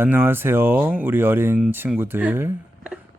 안녕하세요, 우리 어린 친구들.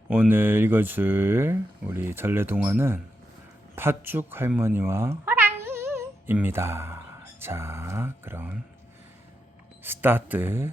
오늘 읽어줄 우리 전래 동화는 팥죽 할머니와 입니다. 자, 그럼 스타트.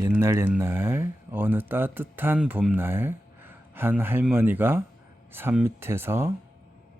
옛날 옛날 어느 따뜻한 봄날 한 할머니가 산 밑에서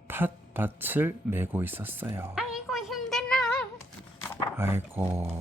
팥밭을 메고 있었어요. 아이고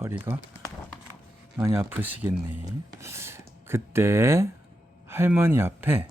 허리가 많이 아프시겠니? 그때 할머니 앞에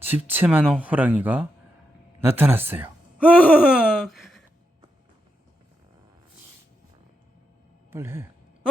집채만한 호랑이가 나타났어요. 빨리 해. 어,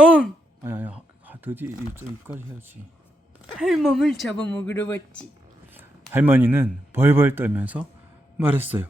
아니 아니 하- 하- 드디어 이- 여기까지 해야지. 할멈을 잡아먹으러 왔지. 할머니는 벌벌 떨면서 말했어요.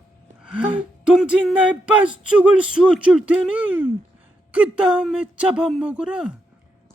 동진 날 팥죽을 쑤어 줄 테니 그 다음에 잡아먹어라.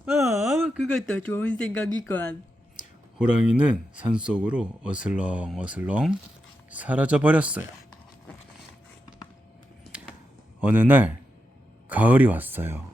어, 그것도 좋은 생각이건. 호랑이는 산속으로 어슬렁 어슬렁 사라져 버렸어요. 어느 날 가을이 왔어요.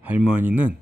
할머니는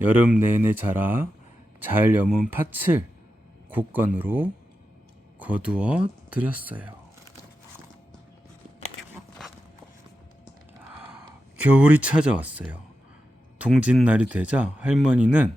여름 내내 자라 잘 여문 팥을 곡간으로 거두어 드렸어요. 겨울이 찾아왔어요. 동짓날이 되자 할머니는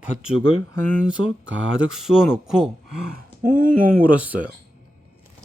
팥죽을 한 손 가득 쑤어 놓고 엉엉 울었어요.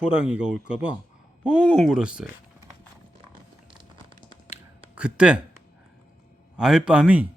호랑이가 올까봐 엉엉 울었어요. 그때 알밤이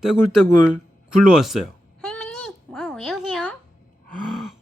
떼굴떼굴 굴러왔어요. 할머니, 뭐 왜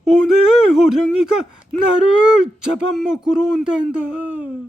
오늘 호랑이가 나를 잡아먹으러 온단다.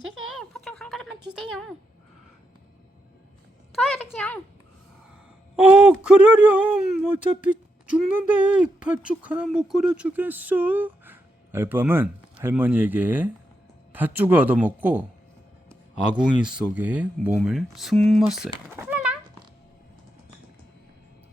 제게 팥죽 한 그릇만 주세요. 도와드릴게요. 어 그러렴 어차피 죽는데 팥죽 하나 못 끓여주겠어 알밤은 할머니에게 팥죽을 얻어먹고 아궁이 속에 몸을 숨었어요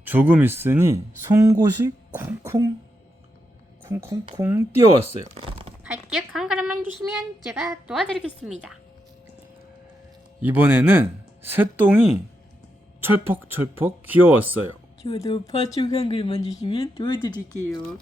조금 있으니 송곳이 콩콩 콩콩콩 뛰어왔어요 팥죽 한 그릇만 주시면 제가 도와드리겠습니다. 이번에는 새똥이 철퍽철퍽 기어왔어요 저도 팥죽 한 그릇만 주시면 도와드릴게요.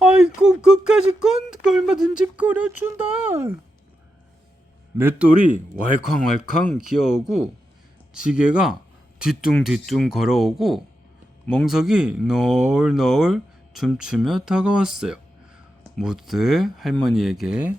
아이고 그까지 건 얼마든지 끓여준다. 맷돌이 왈캉왈캉 기어오고 지게가 뒤뚱뒤뚱 걸어오고 멍석이 너울너울 춤추며 다가왔어요. 모두들 할머니에게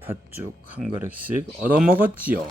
팥죽 한 그릇씩 얻어먹었지요.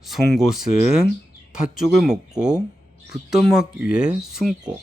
송곳은 팥죽을 먹고 붓더막 위에 숨고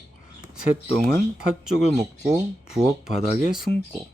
새똥은 팥죽을 먹고 부엌 바닥에 숨고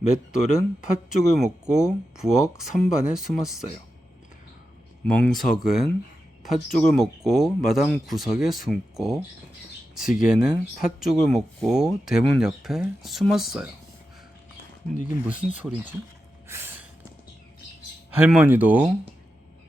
맷돌은 팥죽을 먹고 부엌 선반에 숨었어요. 멍석은 팥죽을 먹고 마당 구석에 숨고 지게는 팥죽을 먹고 대문 옆에 숨었어요. 이게 무슨 소리지? 할머니도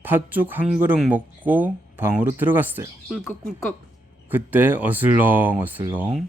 팥죽 한 그릇 먹고 방으로 들어갔어요. 꿀꺽꿀꺽. 그때 어슬렁 어슬렁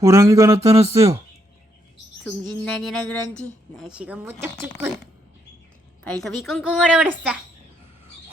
호랑이가 나타났어요. 둥진날이라 그런지 날씨가 무척 춥군. 발톱이 꽁꽁 얼어버렸어.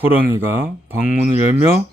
호랑이가 방문을 열며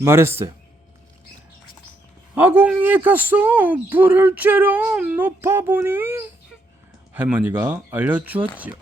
말했어요. 아궁이에 갔어 불을 쬐렴 너 바보니? 할머니가 알려주었지요.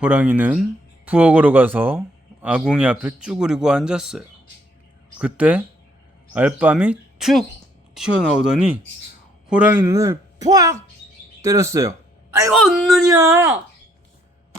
호랑이는 부엌으로 가서 아궁이 앞에 쭈그리고 앉았어요. 그때 알밤이 툭 튀어나오더니 호랑이 눈을 팍 때렸어요. 아이고 언느냐?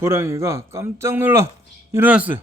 호랑이가 깜짝 놀라 일어났어요.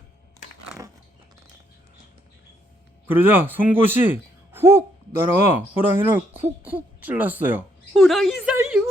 그러자 송곳이 훅 날아와 호랑이를 쿡쿡 찔렀어요. 호랑이 살려.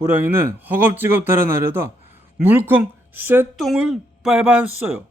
호랑이는 허겁지겁 달아나려다 물컹 쇠똥을 밟았어요.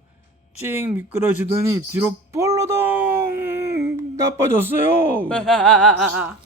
찡 미끄러지더니 뒤로 볼러덩 나빠졌어요.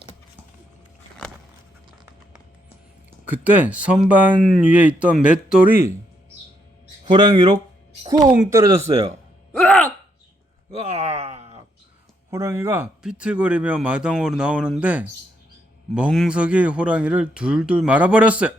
그때 선반 위에 있던 맷돌이 호랑이 위로 쿵 떨어졌어요. 으악! 으악! 호랑이가 비틀거리며 마당으로 나오는데 멍석이 호랑이를 둘둘 말아버렸어요.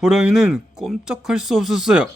호랑이는 꼼짝할 수 없었어요.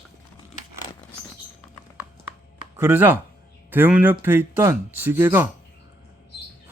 그러자 대문 옆에 있던 지게가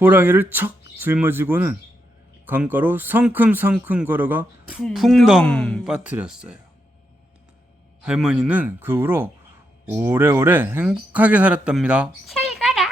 호랑이를 척 짊어지고는 강가로 성큼성큼 걸어가 풍덩 빠뜨렸어요. 할머니는 그 후로 오래오래 행복하게 살았답니다. 잘 가라.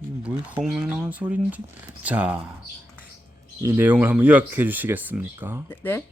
이게 뭐 허무맹랑한 소리인지. 자, 이 내용을 한번 요약해 주시겠습니까? 네?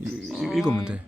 이- 이- 읽으면 돼.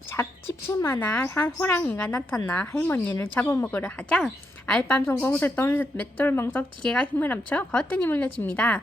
잡집시만한 한 호랑이가 나타나 할머니를 잡아먹으려 하자 알밤 송 공색 돈색 맷돌망석 지게가 힘을 합쳐 거뜬히 물려집니다.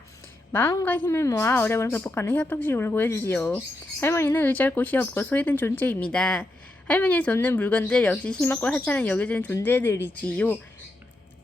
마음과 힘을 모아 어려움을 극복하는 협동식을 보여주지요. 할머니는 의지할 곳이 없고 소외된 존재입니다. 할머니를 돕는 물건들 역시 힘없고 하찮은 여겨지는 존재들이지요.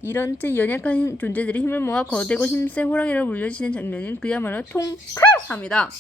이런 뜻 연약한 존재들이 힘을 모아 거대고 힘센 호랑이를 물려주는 장면은 그야말로 통쾌합니다.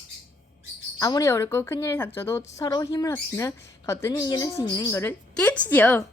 아무리 어렵고 큰일이 닥쳐도 서로 힘을 합치면 거뜬히 이겨낼 수 있는 것을 깨치지요.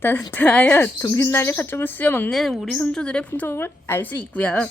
다, 다하여 동신날의 팥죽을 쑤여먹는 우리 선조들의 풍속을 알 수 있고요.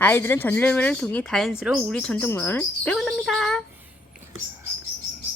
아이들은 전래문을 통해 자연스러운 우리 전통 문화를 배운답니다.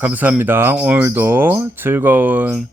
감사합니다. 오늘도 즐거운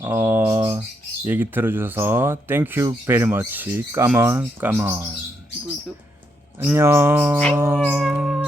어, 얘기 들어주셔서 Thank you very much. 까만 까만. 뭐죠? 안녕.